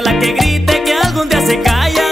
déjala que grite que algún día se calla.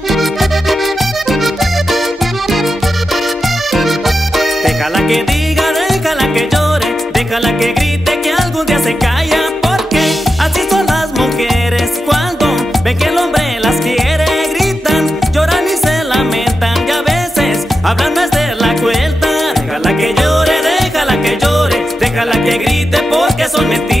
Déjala que diga, déjala que llore, déjala que grite que algún día se calla, porque así son las mujeres cuando ven que el hombre las quiere, gritan, lloran y se lamentan y a veces hablan más de la cuenta. Déjala que llore, déjala que llore, déjala que grite porque son mentiras.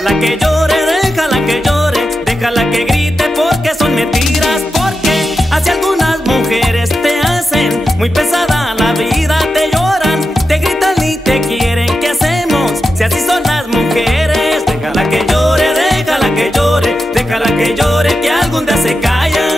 Déjala que llore, déjala que llore, déjala que grite porque son mentiras, porque así algunas mujeres te hacen muy pesada la vida, te lloran, te gritan y te quieren, ¿qué hacemos? Si así son las mujeres, déjala que llore, déjala que llore, déjala que llore, que algún día se calla.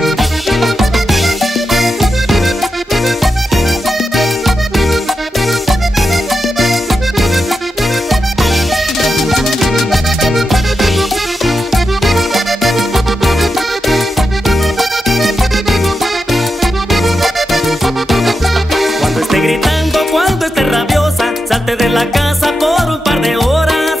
Esté gritando, cuando esté rabiosa, salte de la casa por un par de horas.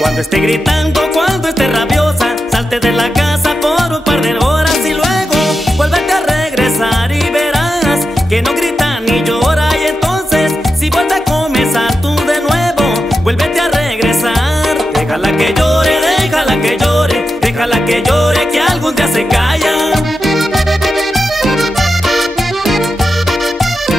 Cuando esté gritando, cuando esté rabiosa, salte de la casa por un par de horas y luego vuélvete a regresar y verás que no grita ni llora y entonces si vuelve a comenzar tú de nuevo, vuélvete a regresar. Déjala que llore, déjala que llore, déjala que llore que algún día se calla.